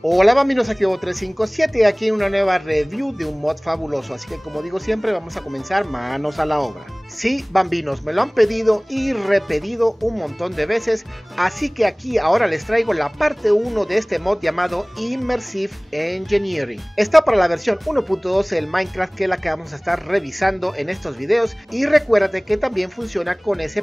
Hola bambinos, aquí 357 aquí en una nueva review de un mod fabuloso, así que como digo siempre vamos a comenzar manos a la obra. Sí, bambinos, me lo han pedido y repetido un montón de veces, así que aquí ahora les traigo la parte 1 de este mod llamado Immersive Engineering. Está para la versión 1.12 del Minecraft que es la que vamos a estar revisando en estos videos y recuérdate que también funciona con ese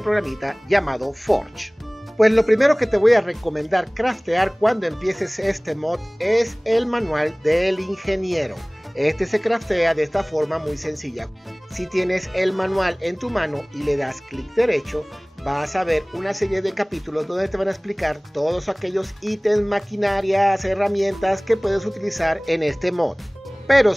programita llamado Forge. Pues lo primero que te voy a recomendar craftear cuando empieces este mod es el manual del ingeniero. Este se craftea de esta forma muy sencilla. Si tienes el manual en tu mano y le das clic derecho, vas a ver una serie de capítulos donde te van a explicar todos aquellos ítems, maquinarias, herramientas que puedes utilizar en este mod. Pero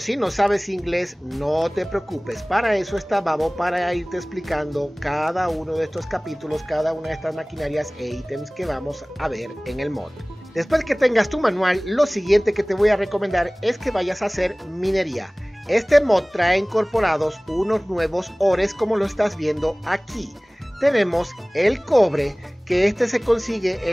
si no sabes inglés, no te preocupes. Para eso está Babo, para irte explicando cada uno de estos capítulos, cada una de estas maquinarias e ítems que vamos a ver en el mod. Después que tengas tu manual, lo siguiente que te voy a recomendar es que vayas a hacer minería. Este mod trae incorporados unos nuevos ores como lo estás viendo aquí tenemos el cobre, que este se consigue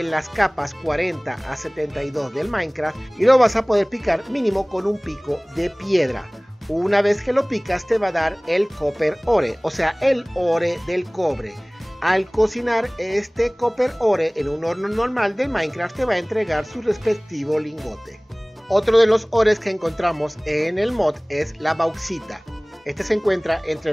en las capas 40 a 72 del Minecraft y lo vas a poder picar mínimo con un pico de piedra. Una vez que lo picas te va a dar el copper ore, o sea el ore del cobre. Al cocinar este copper ore en un horno normal de Minecraft te va a entregar su respectivo lingote. Otro de los ores que encontramos en el mod es la bauxita. Este se encuentra entre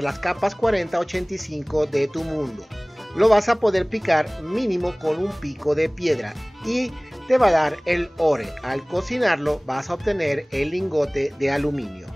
las capas 40-85 de tu mundo lo vas a poder picar mínimo con un pico de piedra y te va a dar el ore. Al cocinarlo vas a obtener el lingote de aluminio.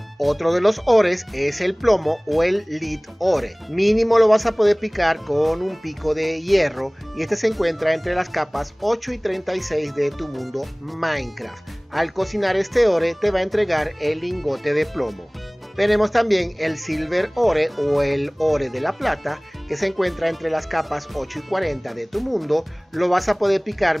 Otro de los ores es el plomo o el lead ore. Mínimo lo vas a poder picar con un pico de hierro y este se encuentra entre las capas 8 y 36 de tu mundo Minecraft. Al cocinar este ore te va a entregar el lingote de plomo. Tenemos también el Silver Ore o el Ore de la Plata que se encuentra entre las capas 8 y 40 de tu mundo. Lo vas a poder picar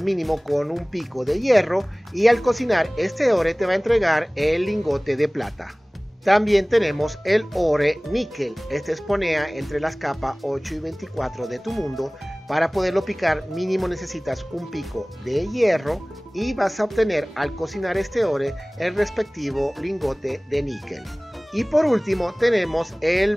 mínimo con un pico de hierro y al cocinar este ore te va a entregar el lingote de plata. También tenemos el ore níquel. Este exponea entre las capas 8 y 24 de tu mundo. Para poderlo picar mínimo necesitas un pico de hierro y vas a obtener al cocinar este ore el respectivo lingote de níquel. Y por último tenemos el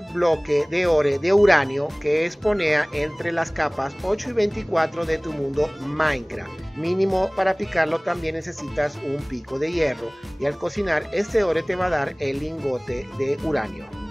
bloque de ore de uranio que exponea entre las capas 8 y 24 de tu mundo Minecraft. Mínimo para picarlo también necesitas un pico de hierro y al cocinar este ore te va a dar el lingote de uranio.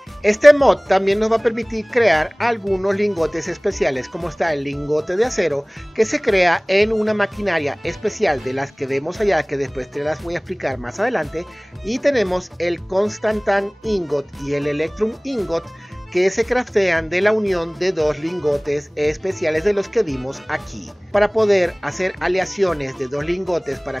Este mod también nos va a permitir crear algunos lingotes especiales como está el lingote de acero que se crea en una maquinaria especial de las que vemos allá que después te las voy a explicar más adelante. Y tenemos el Constantan Ingot y el Electrum Ingot que se craftean de la unión de dos lingotes especiales de los que vimos aquí. Para poder hacer aleaciones de dos lingotes para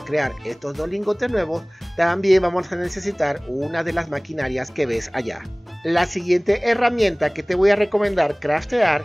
crear estos dos lingotes nuevos, también vamos a necesitar una de las maquinarias que ves allá. La siguiente herramienta que te voy a recomendar craftear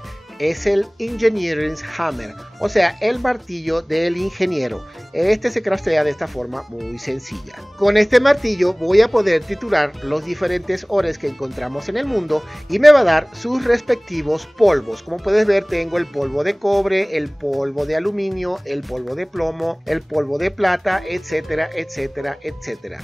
es el Engineering Hammer, o sea, el martillo del ingeniero. Este se craftea de esta forma muy sencilla. Con este martillo voy a poder triturar los diferentes ores que encontramos en el mundo y me va a dar sus respectivos polvos. Como puedes ver, tengo el polvo de cobre, el polvo de aluminio, el polvo de plomo, el polvo de plata, etcétera, etcétera, etcétera.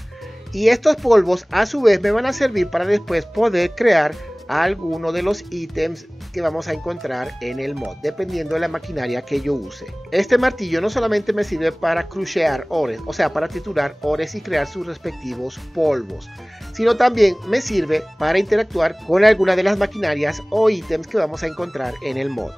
Y estos polvos a su vez me van a servir para después poder crear alguno de los ítems que vamos a encontrar en el mod, dependiendo de la maquinaria que yo use. Este martillo no solamente me sirve para crucear ores, o sea, para triturar ores y crear sus respectivos polvos, sino también me sirve para interactuar con alguna de las maquinarias o ítems que vamos a encontrar en el mod.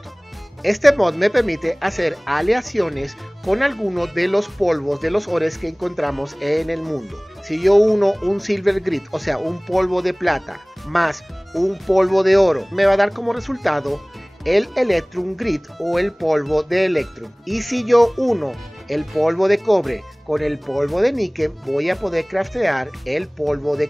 Este mod me permite hacer aleaciones con algunos de los polvos de los ores que encontramos en el mundo. Si yo uno un silver grit, o sea, un polvo de plata, más un polvo de oro, me va a dar como resultado el Electrum Grit o el polvo de Electrum. Y si yo uno el polvo de cobre con el polvo de níquel, voy a poder craftear el polvo de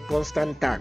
Constantan.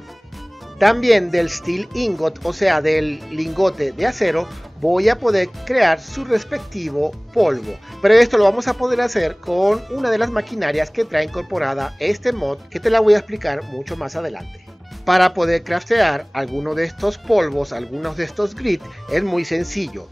También del Steel Ingot, o sea, del lingote de acero, voy a poder crear su respectivo polvo. Pero esto lo vamos a poder hacer con una de las maquinarias que trae incorporada este mod, que te la voy a explicar mucho más adelante. Para poder craftear alguno de estos polvos, algunos de estos grit, es muy sencillo.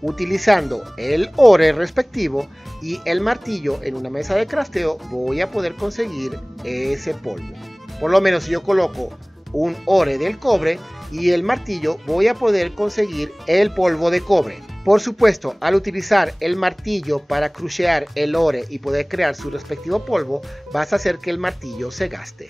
Utilizando el ore respectivo y el martillo en una mesa de crafteo voy a poder conseguir ese polvo. Por lo menos si yo coloco un ore del cobre y el martillo voy a poder conseguir el polvo de cobre. Por supuesto, al utilizar el martillo para crucear el ore y poder crear su respectivo polvo, vas a hacer que el martillo se gaste.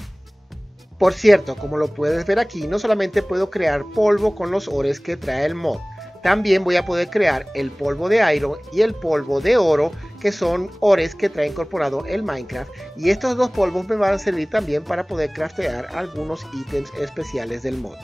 Por cierto, como lo puedes ver aquí, no solamente puedo crear polvo con los ores que trae el mod, también voy a poder crear el polvo de iron y el polvo de oro, que son ores que trae incorporado el Minecraft. Y estos dos polvos me van a servir también para poder craftear algunos ítems especiales del mod.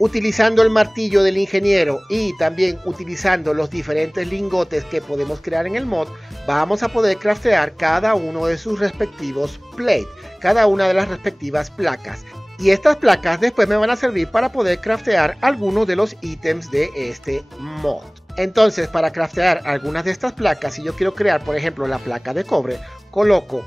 Utilizando el martillo del ingeniero y también utilizando los diferentes lingotes que podemos crear en el mod, vamos a poder craftear cada uno de sus respectivos plates, cada una de las respectivas placas y estas placas después me van a servir para poder craftear algunos de los ítems de este mod. Entonces para craftear algunas de estas placas, si yo quiero crear por ejemplo la placa de cobre, coloco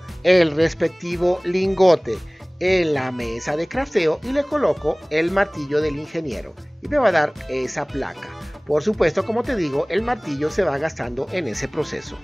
el respectivo lingote en la mesa de crafteo y le coloco el martillo del ingeniero y me va a dar esa placa. Por supuesto, como te digo, el martillo se va gastando en ese proceso.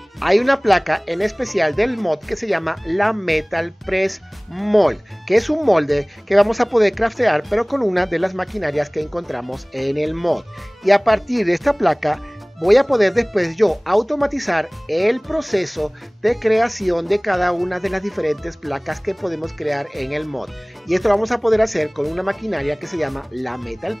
Hay una placa en especial del mod que se llama la Metal Press Mold, que es un molde que vamos a poder craftear pero con una de las maquinarias que encontramos en el mod. Y a partir de esta placa voy a poder después yo automatizar el proceso de creación de cada una de las diferentes placas que podemos crear en el mod. Y esto vamos a poder hacer con una maquinaria que se llama la Metal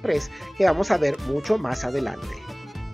Press que vamos a ver mucho más adelante.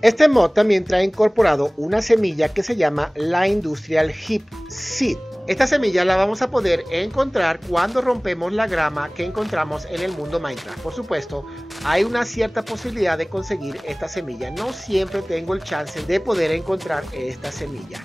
Este mod también trae incorporado una semilla que se llama la Industrial Hip Seed esta semilla la vamos a poder encontrar cuando rompemos la grama que encontramos en el mundo Minecraft. Por supuesto, hay una cierta posibilidad de conseguir esta semilla. No siempre tengo el chance de poder encontrar esta semilla.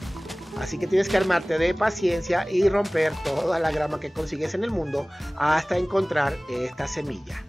Así que tienes que armarte de paciencia y romper toda la grama que consigues en el mundo hasta encontrar esta semilla.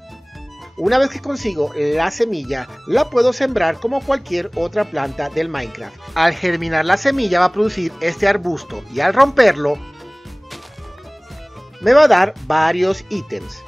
Una vez que consigo la semilla, la puedo sembrar como cualquier otra planta del Minecraft. Al germinar la semilla va a producir este arbusto y al romperlo me va a dar varios ítems.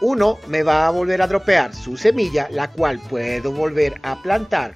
Uno me va a volver a dropear su semilla, la cual puedo volver a plantar.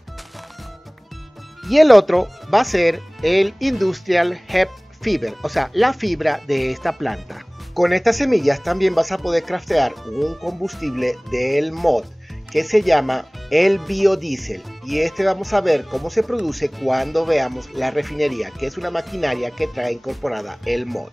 Y el otro va a ser el Industrial Hemp Fiber, o sea, la fibra de esta planta. Con estas semillas también vas a poder craftear un combustible del mod que se llama el biodiesel y este vamos a ver cómo se produce cuando veamos la refinería que es una maquinaria que trae incorporada el mod.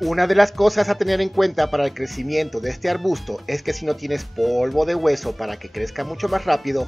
Una de las cosas a tener en cuenta para el crecimiento de este arbusto es que si no tienes polvo de hueso para que crezca mucho más rápido,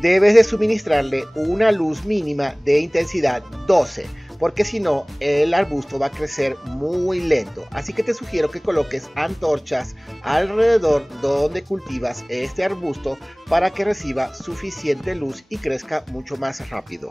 debes de suministrarle una luz mínima de intensidad 12 porque si no el arbusto va a crecer muy lento. Así que te sugiero que coloques antorchas alrededor donde cultivas este arbusto para que reciba suficiente luz y crezca mucho más rápido.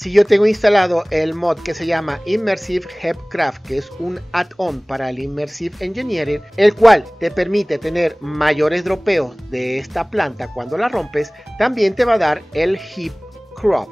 Si yo tengo instalado el mod que se llama Immersive Hepcraft, que es un add-on para el Immersive Engineering, el cual te permite tener mayores dropeos de esta planta cuando la rompes, también te va a dar el Hip Crop.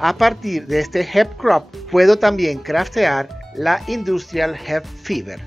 A partir de este Hep Crop puedo también craftear la Industrial Hep Fiber.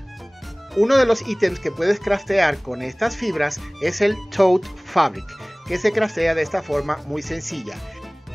Uno de los ítems que puedes craftear con estas fibras es el Toad Fabric, que se craftea de esta forma muy sencilla.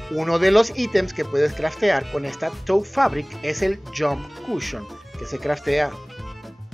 Uno de los ítems que puedes craftear con esta Toad Fabric es el Jump Cushion, que se craftea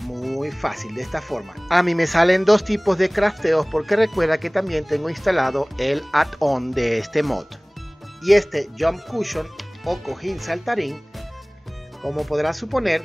muy fácil de esta forma. A mí me salen dos tipos de crafteos porque recuerda que también tengo instalado el add-on de este mod y este jump cushion o cojín saltarín, como podrás suponer,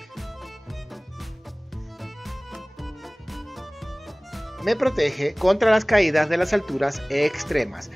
me protege contra las caídas de las alturas extremas.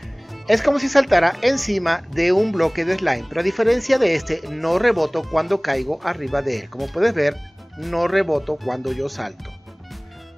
Es como si saltara encima de un bloque de slime, pero a diferencia de este, no reboto cuando caigo arriba de él. Como puedes ver, no reboto cuando yo salto.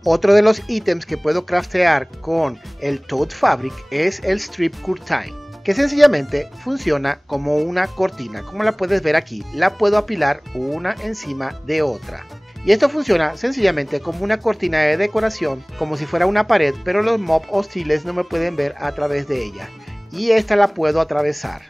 Otro de los ítems que puedo craftear con el Toad Fabric es el Strip Curtain que sencillamente funciona como una cortina, como la puedes ver aquí, la puedo apilar una encima de otra. Y esto funciona sencillamente como una cortina de decoración, como si fuera una pared, pero los mobs hostiles no me pueden ver a través de ella. Y esta la puedo atravesar.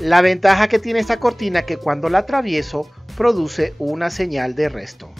La ventaja que tiene esta cortina es que cuando la atravieso produce una señal de resto.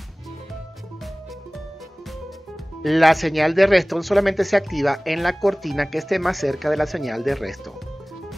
La señal de resto solamente se activa en la cortina que esté más cerca de la señal de resto.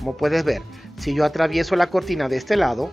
Como puedes ver, si yo atravieso la cortina de este lado,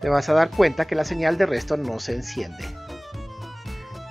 te vas a dar cuenta que la señal de resto no se enciende.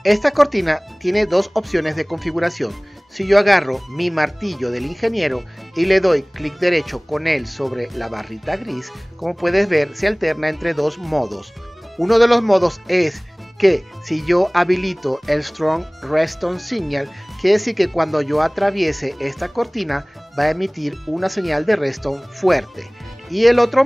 Esta cortina tiene dos opciones de configuración. Si yo agarro mi martillo del ingeniero y le doy clic derecho con él sobre la barrita gris, como puedes ver se alterna entre dos modos. Uno de los modos es que si yo habilito el Strong Redstone Signal, quiere decir que cuando yo atraviese esta cortina va a emitir una señal de redstone fuerte. Y el otro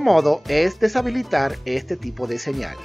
modo es deshabilitar este tipo de señal.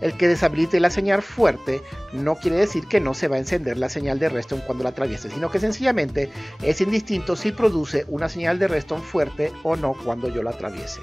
El que deshabilite la señal fuerte no quiere decir que no se va a encender la señal de redstone cuando la atraviese, sino que sencillamente es indistinto si produce una señal de redstone fuerte o no cuando yo la atraviese.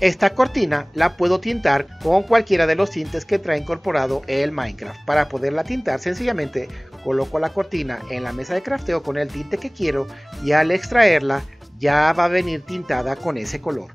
Esta cortina la puedo tintar con cualquiera de los tintes que trae incorporado el Minecraft. Para poderla tintar sencillamente coloco la cortina en la mesa de crafteo con el tinte que quiero y al extraerla ya va a venir tintada con ese color.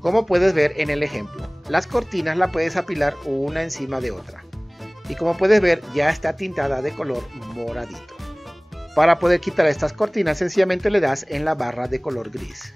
Como puedes ver en el ejemplo, las cortinas la puedes apilar una encima de otra. Y como puedes ver ya está tintada de color moradito. Para poder quitar estas cortinas sencillamente le das en la barra de color gris.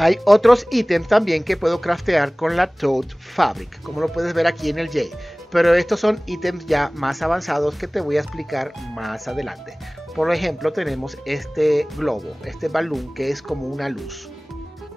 Hay otros ítems también que puedo craftear con la Toad Fabric, como lo puedes ver aquí en el J. Pero estos son ítems ya más avanzados que te voy a explicar más adelante. Por ejemplo, tenemos este globo, este balloon que es como una luz.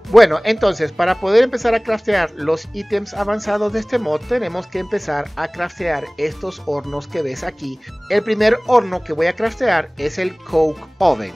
Bueno, entonces para poder empezar a craftear los ítems avanzados de este mod tenemos que empezar a craftear estos hornos que ves aquí. El primer horno que voy a craftear es el Coke Oven.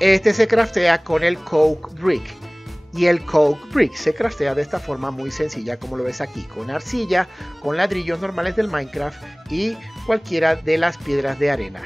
Este se craftea con el Coke Brick. Y el Coke Brick se craftea de esta forma muy sencilla como lo ves aquí, con arcilla, con ladrillos normales del Minecraft y cualquiera de las piedras de arena.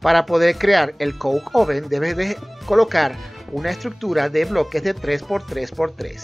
Para poder crear el Coke Oven debes de colocar una estructura de bloques de 3x3x3.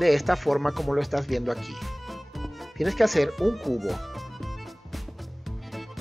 De esta forma como lo estás viendo aquí. Tienes que hacer un cubo.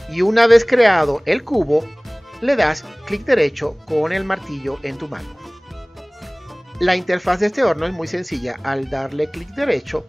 Y una vez creado el cubo, le das clic derecho con el martillo en tu mano. La interfaz de este horno es muy sencilla. Al darle clic derecho,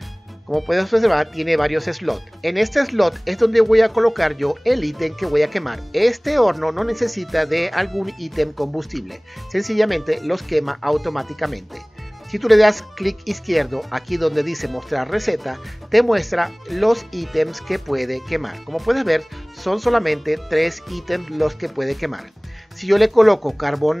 como puedes observar, tiene varios slots. En este slot es donde voy a colocar yo el ítem que voy a quemar. Este horno no necesita de algún ítem combustible. Sencillamente los quema automáticamente. Si tú le das clic izquierdo aquí donde dice mostrar receta, te muestra los ítems que puede quemar. Como puedes ver, son solamente tres ítems los que puede quemar. Si yo le coloco carbón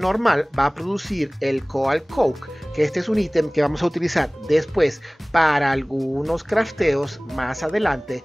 normal, va a producir el Coal Coke, que este es un ítem que vamos a utilizar después para algunos crafteos más adelante.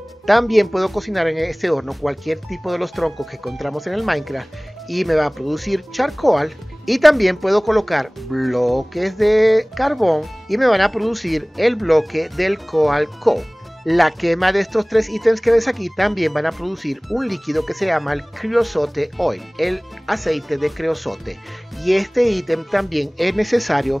También puedo cocinar en este horno cualquier tipo de los troncos que encontramos en el Minecraft y me va a producir charcoal. Y también puedo colocar bloques de carbón y me van a producir el bloque del Coal Coke. La quema de estos tres ítems que ves aquí también van a producir un líquido que se llama el creosote oil, el aceite de creosote. Y este ítem también es necesario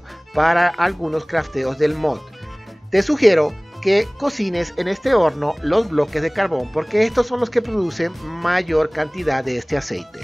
para algunos crafteos del mod. Te sugiero que cocines en este horno los bloques de carbón porque estos son los que producen mayor cantidad de este aceite.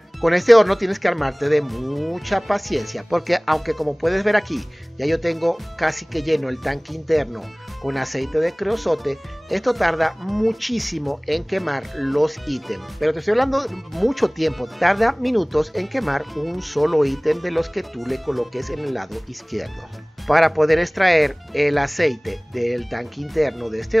Con este horno tienes que armarte de mucha paciencia porque aunque como puedes ver aquí ya yo tengo casi que lleno el tanque interno con aceite de creosote, esto tarda muchísimo en quemar los ítems. Pero te estoy hablando mucho tiempo, tarda minutos en quemar un solo ítem de los que tú le coloques en el lado izquierdo. Para poder extraer el aceite del tanque interno de este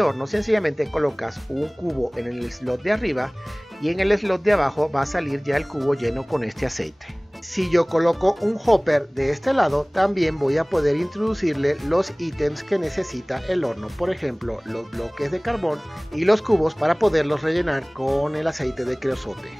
horno, sencillamente colocas un cubo en el slot de arriba y en el slot de abajo va a salir ya el cubo lleno con este aceite. Si yo coloco un hopper de este lado, también voy a poder introducirle los ítems que necesita el horno. Por ejemplo, los bloques de carbón y los cubos para poderlos rellenar con el aceite de creosote.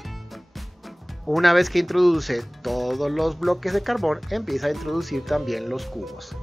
Una vez que introduce todos los bloques de carbón, empieza a introducir también los cubos.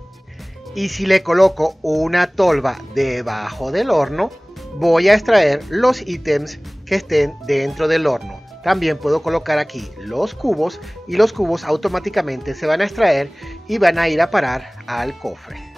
Y si le coloco una tolva debajo del horno, voy a extraer los ítems que estén dentro del horno. También puedo colocar aquí los cubos y los cubos automáticamente se van a extraer y van a ir a parar al cofre.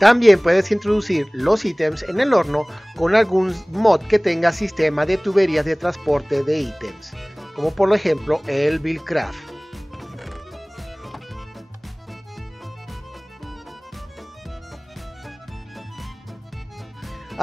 También puedes introducir los ítems en el horno con algún mod que tenga sistema de tuberías de transporte de ítems, como por ejemplo el Buildcraft.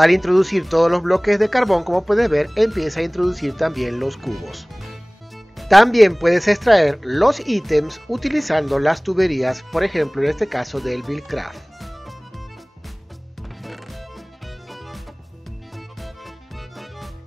Al introducir todos los bloques de carbón, como puedes ver, empieza a introducir también los cubos. También puedes extraer los ítems utilizando las tuberías, por ejemplo en este caso del Buildcraft.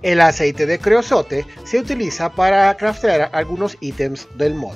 El aceite de creosote se utiliza para craftear algunos ítems del mod.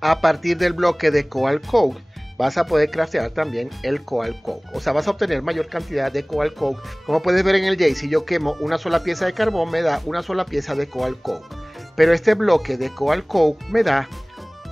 A partir del bloque de Coal Coke vas a poder craftear también el Coal Coke. O sea, vas a obtener mayor cantidad de Coal Coke. Como puedes ver en el J, si yo quemo una sola pieza de carbón me da una sola pieza de Coal Coke. Pero este bloque de Coal Coke me da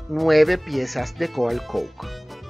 9 piezas de Coal Coke.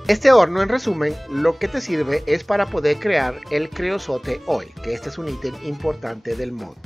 Este horno en resumen lo que te sirve es para poder crear el creosote oil, que este es un ítem importante del mod.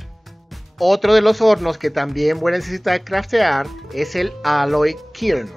Otro de los hornos que también voy a necesitar craftear es el Alloy Kiln.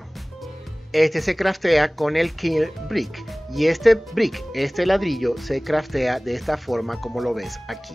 Este se craftea con el Kiln Brick y este brick, este ladrillo, se craftea de esta forma como lo ves aquí.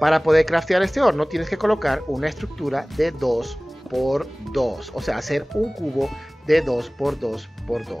Para poder craftear este horno tienes que colocar una estructura de 2 por 2, o sea, hacer un cubo de 2 por 2 por 2.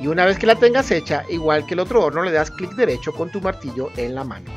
Y una vez que la tengas hecha, igual que el otro horno, le das clic derecho con tu martillo en la mano.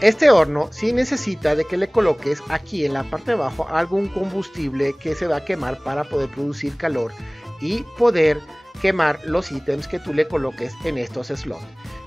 Este horno sí necesita de que le coloques aquí en la parte de abajo algún combustible que se va a quemar para poder producir calor y poder quemar los ítems que tú le coloques en estos slots.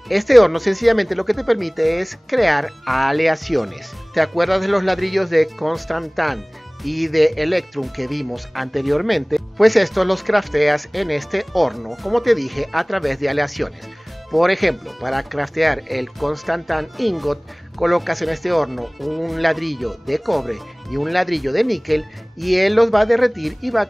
Este horno sencillamente lo que te permite es crear aleaciones. ¿Te acuerdas de los ladrillos de Constantan y de Electrum que vimos anteriormente? Pues estos los crafteas en este horno, como te dije, a través de aleaciones. Por ejemplo, para craftear el Constantan Ingot, colocas en este horno un ladrillo de cobre y un ladrillo de níquel y él los va a derretir y va a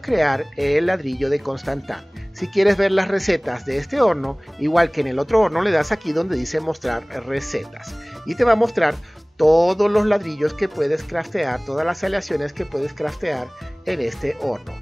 crear el ladrillo de Constantan. Si quieres ver las recetas de este horno, igual que en el otro horno, le das aquí donde dice mostrar recetas y te va a mostrar todos los ladrillos que puedes craftear, todas las aleaciones que puedes craftear en este horno.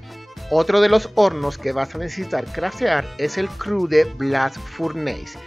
Otro de los hornos que vas a necesitar craftear es el Crude Blast Furnace.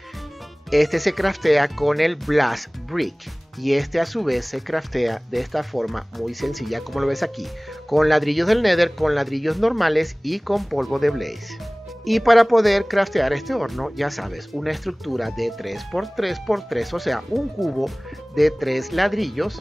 Este se craftea con el Blast Brick y este a su vez se craftea de esta forma muy sencilla como lo ves aquí, con ladrillos del Nether, con ladrillos normales y con polvo de Blaze. Y para poder craftear este horno, ya sabes, una estructura de 3x3x3, o sea, un cubo de 3 ladrillos.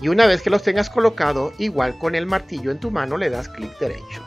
Y una vez que los tengas colocado, igual con el martillo en tu mano le das clic derecho.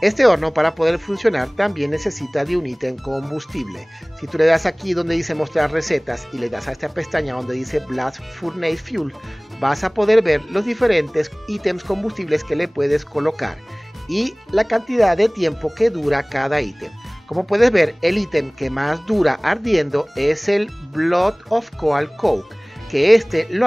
Este horno para poder funcionar también necesita de un ítem combustible. Si tú le das aquí donde dice mostrar recetas y le das a esta pestaña donde dice Blast Furnace Fuel, vas a poder ver los diferentes ítems combustibles que le puedes colocar y la cantidad de tiempo que dura cada ítem. Como puedes ver, el ítem que más dura ardiendo es el Blood of Coal Coke, que este lo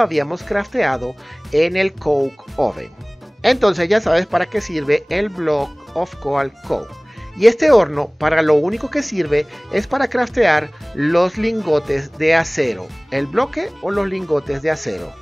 habíamos crafteado en el Coke Oven. Entonces ya sabes para qué sirve el Block of Coal Coke. Y este horno para lo único que sirve es para craftear los lingotes de acero, el bloque o los lingotes de acero.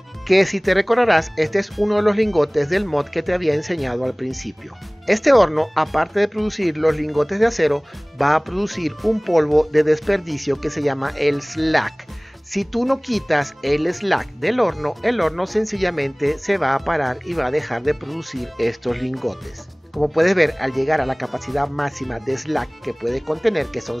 Que si te recordarás, este es uno de los lingotes del mod que te había enseñado al principio. Este horno, aparte de producir los lingotes de acero, va a producir un polvo de desperdicio que se llama el slack si tú no quitas el slack del horno, el horno sencillamente se va a parar y va a dejar de producir estos lingotes. Como puedes ver, al llegar a la capacidad máxima de slack que puede contener, que son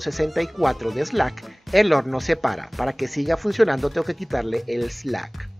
64 de slack, el horno se para. Para que siga funcionando tengo que quitarle el slack.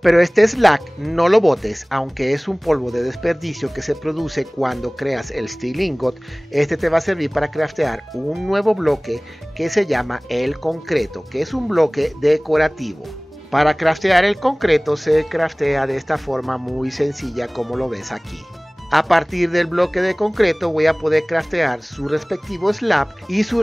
Pero este slack no lo botes, aunque es un polvo de desperdicio que se produce cuando creas el steel ingot, este te va a servir para craftear un nuevo bloque que se llama el concreto, que es un bloque decorativo. Para craftear el concreto se craftea de esta forma muy sencilla como lo ves aquí. A partir del bloque de concreto voy a poder craftear su respectivo slab y sus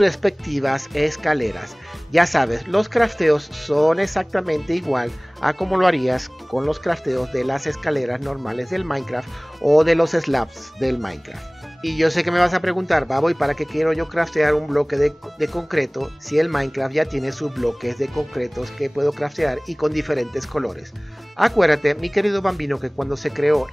respectivas escaleras. Ya sabes, los crafteos son exactamente igual a como lo harías con los crafteos de las escaleras normales del Minecraft o de los slabs del Minecraft. Y yo sé que me vas a preguntar, Babo, ¿y para qué quiero yo craftear un bloque de, concreto si el Minecraft ya tiene sus bloques de concretos que puedo craftear y con diferentes colores? Acuérdate, mi querido bambino, que cuando se creó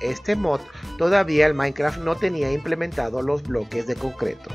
este mod, todavía el Minecraft no tenía implementado los bloques de concreto.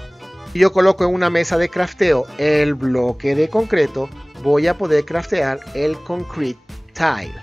Si yo coloco en una mesa de crafteo el bloque de concreto, voy a poder craftear el concrete tile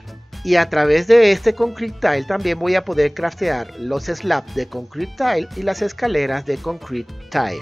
y a través de este concrete tile también voy a poder craftear los slabs de concrete tile y las escaleras de concrete tile.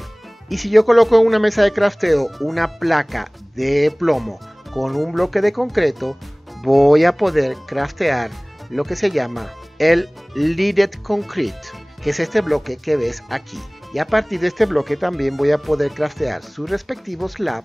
Y si yo coloco en una mesa de crafteo una placa de plomo con un bloque de concreto, voy a poder craftear lo que se llama el Leaded Concrete, que es este bloque que ves aquí. Y a partir de este bloque también voy a poder craftear sus respectivos slab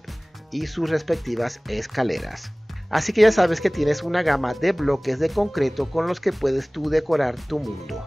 y sus respectivas escaleras. Así que ya sabes que tienes una gama de bloques de concreto con los que puedes tú decorar tu mundo.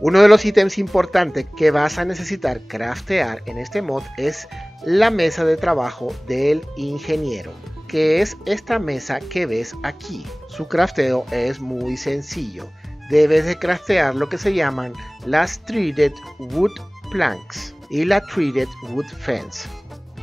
Uno de los ítems importantes que vas a necesitar craftear en este mod es la mesa de trabajo del ingeniero, que es esta mesa que ves aquí. Su crafteo es muy sencillo. Debes de craftear lo que se llaman las Treated Wood Planks y la Treated Wood Fence.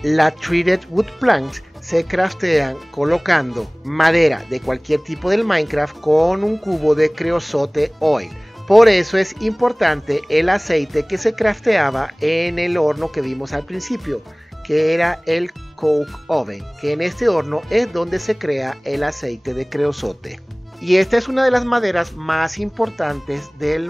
La Treated Wood Planks se craftean colocando madera de cualquier tipo del Minecraft con un cubo de creosote oil por eso es importante el aceite que se crafteaba en el horno que vimos al principio, que era el Coke Oven, que en este horno es donde se crea el aceite de creosote. Y esta es una de las maderas más importantes del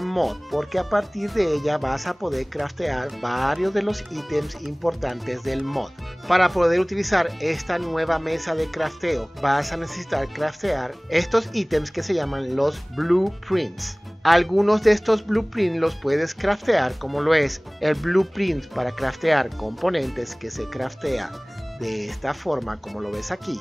mod, porque a partir de ella vas a poder craftear varios de los ítems importantes del mod. Para poder utilizar esta nueva mesa de crafteo, vas a necesitar craftear estos ítems que se llaman los blueprints. Algunos de estos blueprints los puedes craftear como lo es el blueprint para craftear componentes que se craftea de esta forma como lo ves aquí.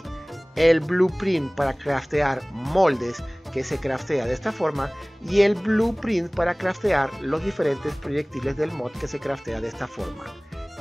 El blueprint para craftear moldes que se craftea de esta forma y el blueprint para craftear los diferentes proyectiles del mod que se craftea de esta forma.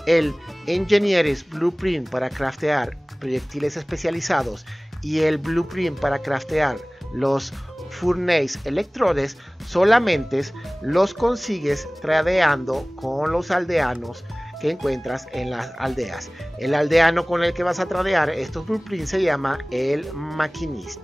El Engineer's Blueprint para craftear proyectiles especializados y el Blueprint para craftear los Furnace electrodes solamente los consigues tradeando con los aldeanos que encuentras en las aldeas. El aldeano con el que vas a tradear estos blueprints se llama el maquinist.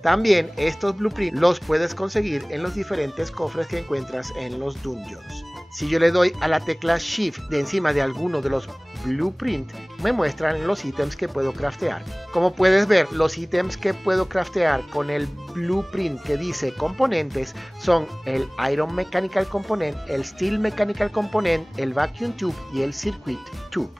También estos blueprints los puedes conseguir en los diferentes cofres que encuentras en los dungeons. Si yo le doy a la tecla Shift de encima de alguno de los Blueprint, me muestran los ítems que puedo craftear. Como puedes ver, los ítems que puedo craftear con el Blueprint que dice componentes son el Iron Mechanical Component, el Steel Mechanical Component, el Vacuum Tube y el Circuit Tube.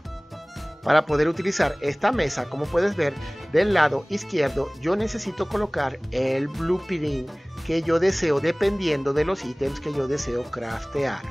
Para poder utilizar esta mesa, como puedes ver, del lado izquierdo yo necesito colocar el blueprint que yo deseo dependiendo de los ítems que yo deseo craftear.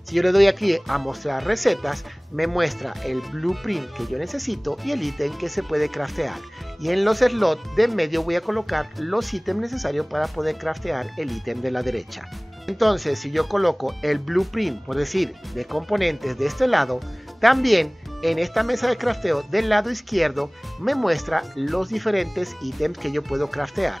Si yo le doy aquí a mostrar recetas, me muestra el blueprint que yo necesito y el ítem que se puede craftear. Y en los slots de medio voy a colocar los ítems necesarios para poder craftear el ítem de la derecha. Entonces, si yo coloco el blueprint, por decir, de componentes de este lado, también en esta mesa de crafteo del lado izquierdo me muestra los diferentes ítems que yo puedo craftear.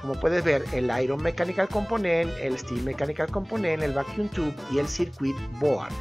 Como puedes ver, el Iron Mechanical Component, el Steel Mechanical Component, el Vacuum Tube y el Circuit Board.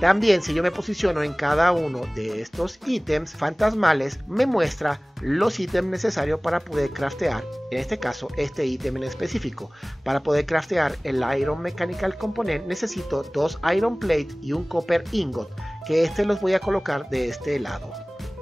También si yo me posiciono en cada uno de estos ítems fantasmales, me muestra los ítems necesarios para poder craftear, en este caso este ítem en específico. Para poder craftear el Iron Mechanical Component necesito dos Iron Plate y un Copper Ingot que este los voy a colocar de este lado.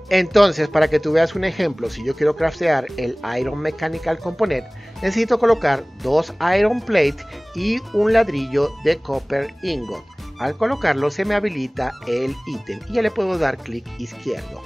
Entonces, para que tú veas un ejemplo, si yo quiero craftear el Iron Mechanical Component, necesito colocar dos Iron Plate y un ladrillo de Copper Ingot. Al colocarlo se me habilita el ítem y ya le puedo dar clic izquierdo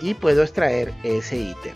y puedo extraer ese ítem.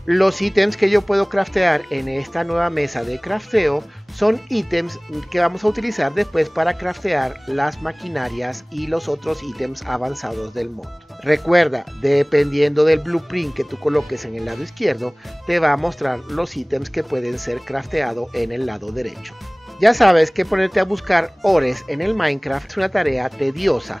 Los ítems que yo puedo craftear en esta nueva mesa de crafteo son ítems que vamos a utilizar después para craftear las maquinarias y los otros ítems avanzados del mod. Recuerda, dependiendo del blueprint que tú coloques en el lado izquierdo, te va a mostrar los ítems que pueden ser crafteados en el lado derecho. Ya sabes que ponerte a buscar ores en el Minecraft es una tarea tediosa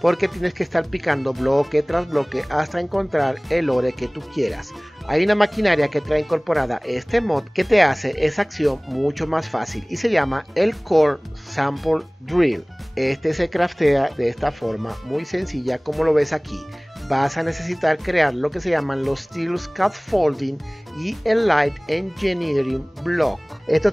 porque tienes que estar picando bloque tras bloque hasta encontrar el ore que tú quieras. Hay una maquinaria que trae incorporada este mod que te hace esa acción mucho más fácil y se llama el Core Sample Drill. Este se craftea de esta forma muy sencilla como lo ves aquí. Vas a necesitar crear lo que se llaman los Steel Scaffolding y el Light Engineering Block. Esto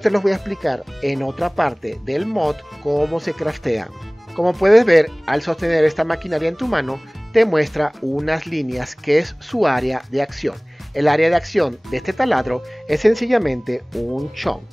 te lo voy a explicar en otra parte del mod cómo se craftean. Como puedes ver, al sostener esta maquinaria en tu mano, te muestra unas líneas que es su área de acción. El área de acción de este taladro es sencillamente un chunk,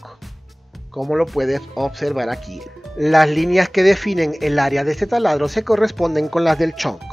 como lo puedes observar aquí. Las líneas que definen el área de este taladro se corresponden con las del chunk.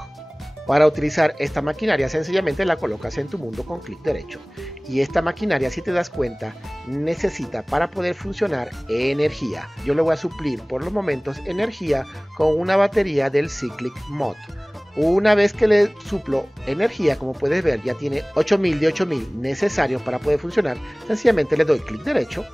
Para utilizar esta maquinaria sencillamente la colocas en tu mundo con clic derecho. Y esta maquinaria si te das cuenta necesita para poder funcionar energía. Yo le voy a suplir por los momentos energía con una batería del Cyclic Mod. Una vez que le suplo energía, como puedes ver, ya tiene 8000 de 8000 necesarios para poder funcionar. Sencillamente le doy clic derecho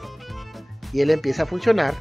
y él empieza a funcionar.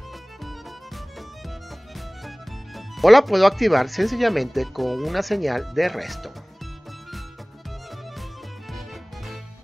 O la puedo activar sencillamente con una señal de resto.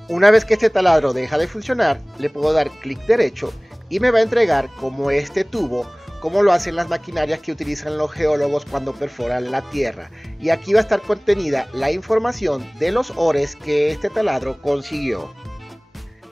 Una vez que este taladro deja de funcionar, le puedo dar clic derecho y me va a entregar como este tubo, como lo hacen las maquinarias que utilizan los geólogos cuando perforan la tierra. Y aquí va a estar contenida la información de los ores que este taladro consiguió.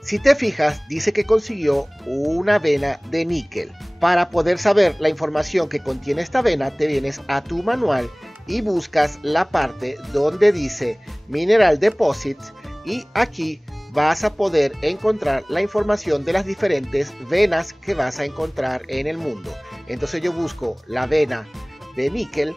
Si te fijas, dice que consiguió una vena de níquel. Para poder saber la información que contiene esta vena, te vienes a tu manual y buscas la parte donde dice Mineral Deposits y aquí vas a poder encontrar la información de las diferentes venas que vas a encontrar en el mundo. Entonces yo busco la vena de níquel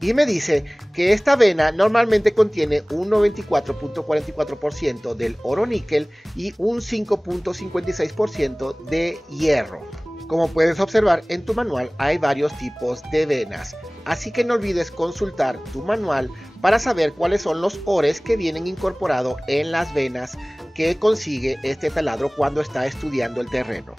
y me dice que esta vena normalmente contiene un 94.44% del oro níquel y un 5.56% de hierro. Como puedes observar en tu manual hay varios tipos de venas, así que no olvides consultar tu manual para saber cuáles son los ores que vienen incorporados en las venas que consigue este taladro cuando está estudiando el terreno.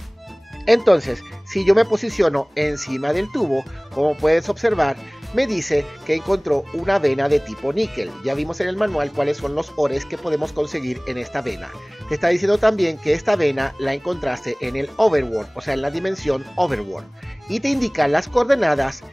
Entonces, si yo me posiciono encima del tubo, como puedes observar, me dice que encontró una vena de tipo níquel. Ya vimos en el manual cuáles son los ores que podemos conseguir en esta vena. Te está diciendo también que esta vena la encontraste en el overworld, o sea, en la dimensión overworld. Y te indica las coordenadas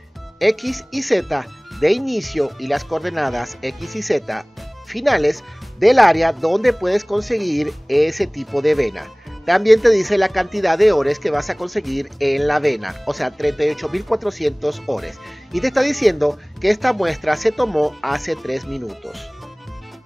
X y Z de inicio y las coordenadas X y Z finales del área donde puedes conseguir ese tipo de vena. También te dice la cantidad de ores que vas a conseguir en la vena, o sea, 38.400 ores. Y te está diciendo que esta muestra se tomó hace 3 minutos.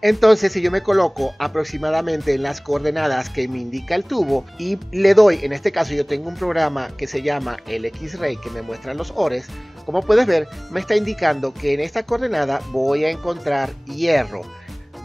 Entonces, si yo me coloco aproximadamente en las coordenadas que me indica el tubo y le doy, en este caso yo tengo un programa que se llama el X-Ray que me muestra los ores, como puedes ver, me está indicando que en esta coordenada voy a encontrar hierro.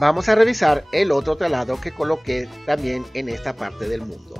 Vamos a revisar el otro taladro que coloqué también en esta parte del mundo.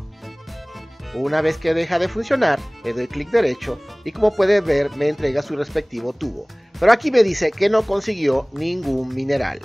Una vez que deja de funcionar, le doy clic derecho y como puedes ver me entrega su respectivo tubo. Pero aquí me dice que no consiguió ningún mineral.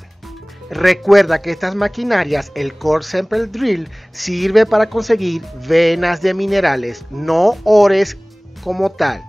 Recuerda que estas maquinarias, el Core Sample Drill, sirve para conseguir venas de minerales, no ores como tal.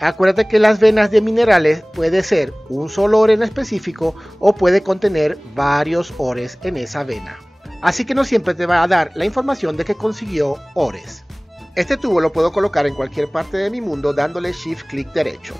Acuérdate que las venas de minerales puede ser un solo ore en específico o puede contener varios ores en esa vena. Así que no siempre te va a dar la información de que consiguió ores. Este tubo lo puedo colocar en cualquier parte de mi mundo dándole shift clic derecho.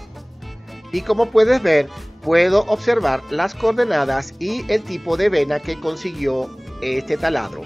Y como puedes ver, puedo observar las coordenadas y el tipo de vena que consiguió este taladro.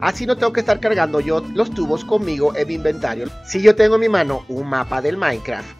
Así no tengo que estar cargando yo los tubos conmigo en mi inventario. Si yo tengo en mi mano un mapa del Minecraft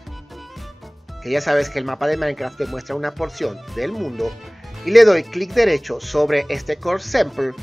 que ya sabes que el mapa de Minecraft te muestra una porción del mundo, y le doy clic derecho sobre este Core Sample,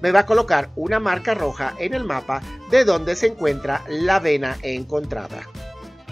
me va a colocar una marca roja en el mapa de donde se encuentra la vena encontrada.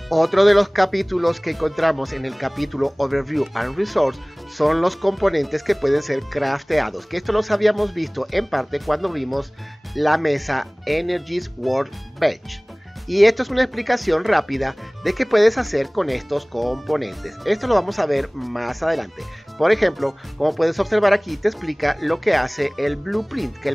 Otro de los capítulos que encontramos en el capítulo Overview and Resource son los componentes que pueden ser crafteados, que esto los habíamos visto en parte cuando vimos la mesa Energies Workbench. Y esto es una explicación rápida de qué puedes hacer con estos componentes. Esto lo vamos a ver más adelante. Por ejemplo, como puedes observar aquí, te explica lo que hace el blueprint, que el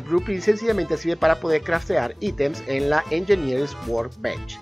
blueprint sencillamente sirve para poder craftear ítems en la Engineer's Workbench.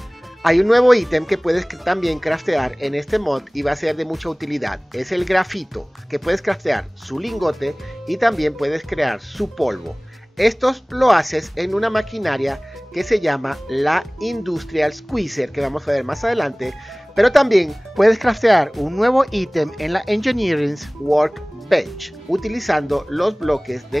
Hay un nuevo ítem que puedes también craftear en este mod y va a ser de mucha utilidad. Es el grafito, que puedes craftear su lingote y también puedes crear su polvo. Esto lo haces en una maquinaria que se llama la Industrial Squeezer, que vamos a ver más adelante. Pero también puedes craftear un nuevo ítem en la Engineering's Workbench. Utilizando los bloques de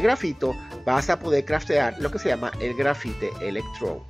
grafito vas a poder craftear lo que se llama el grafite electrode.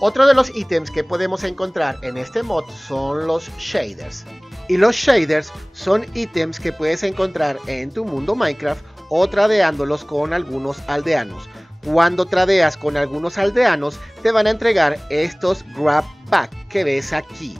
Otro de los ítems que podemos encontrar en este mod son los shaders. Y los shaders son ítems que puedes encontrar en tu mundo Minecraft o tradeándolos con algunos aldeanos. Cuando tradeas con algunos aldeanos, te van a entregar estos grab pack que ves aquí.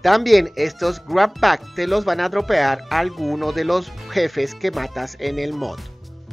También estos grab pack te los van a dropear algunos de los jefes que matas en el mod.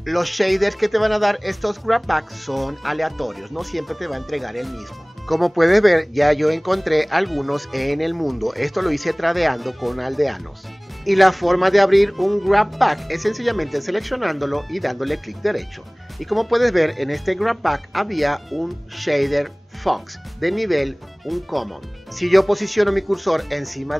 Los shaders que te van a dar estos grab packs son aleatorios, no siempre te va a entregar el mismo. Como puedes ver, ya yo encontré algunos en el mundo. Esto lo hice tradeando con aldeanos. Y la forma de abrir un grab pack es sencillamente seleccionándolo y dándole clic derecho. Y como puedes ver, en este grab pack había un shader Fox de nivel un common. Si yo posiciono mi cursor encima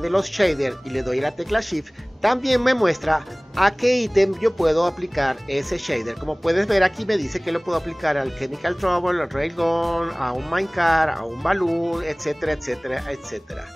de los shaders y le doy la tecla Shift, también me muestra a qué ítem yo puedo aplicar ese shader. Como puedes ver aquí me dice que lo puedo aplicar al Chemical Trouble, al Railgun, a un Minecart, a un Balloon, etcétera, etcétera, etcétera.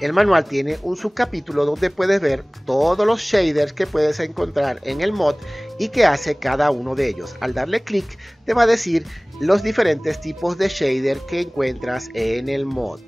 El manual tiene un subcapítulo donde puedes ver todos los shaders que puedes encontrar en el mod y qué hace cada uno de ellos. Al darle clic te va a decir los diferentes tipos de shader que encuentras en el mod.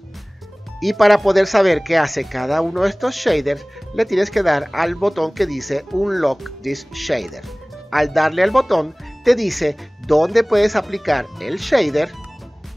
Y para poder saber qué hace cada uno de estos shaders, le tienes que dar al botón que dice Unlock this shader. Al darle al botón, te dice dónde puedes aplicar el shader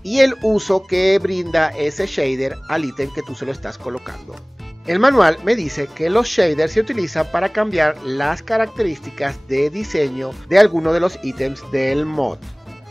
y el uso que brinda ese shader al ítem que tú se lo estás colocando. El manual me dice que los shaders se utilizan para cambiar las características de diseño de alguno de los ítems del mod.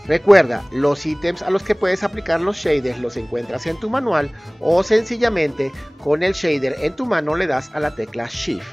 Recuerda, los ítems a los que puedes aplicar los shaders los encuentras en tu manual o sencillamente con el shader en tu mano le das a la tecla Shift.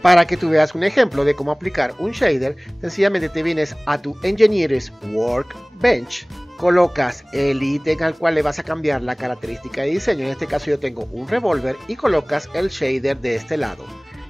Para que tú veas un ejemplo de cómo aplicar un shader, sencillamente te vienes a tu Engineer's Workbench colocas el ítem al cual le vas a cambiar la característica de diseño, en este caso yo tengo un revólver y colocas el shader de este lado.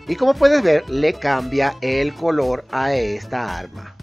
Y como puedes ver le cambia el color a esta arma.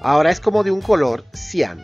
Ahora es como de un color cian.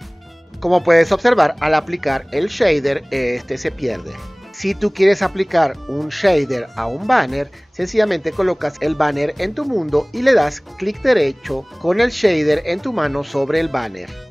Como puedes observar al aplicar el shader este se pierde. Si tú quieres aplicar un shader a un banner, sencillamente colocas el banner en tu mundo y le das clic derecho con el shader en tu mano sobre el banner.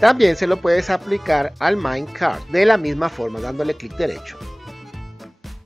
También se lo puedes aplicar al Minecart de la misma forma dándole clic derecho.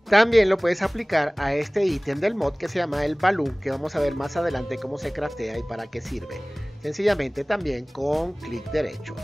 También lo puedes aplicar a este ítem del mod que se llama el balloon que vamos a ver más adelante cómo se craftea y para qué sirve. Sencillamente también con clic derecho.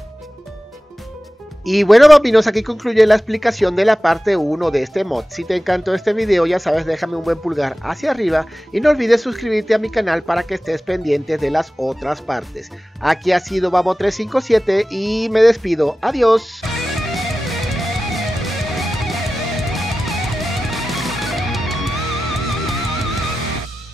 Y bueno bambinos, aquí concluye la explicación de la parte 1 de este mod. Si te encantó este video, ya sabes, déjame un buen pulgar hacia arriba y no olvides suscribirte a mi canal para que estés pendiente de las otras partes. Aquí ha sido Babo357 y me despido. Adiós.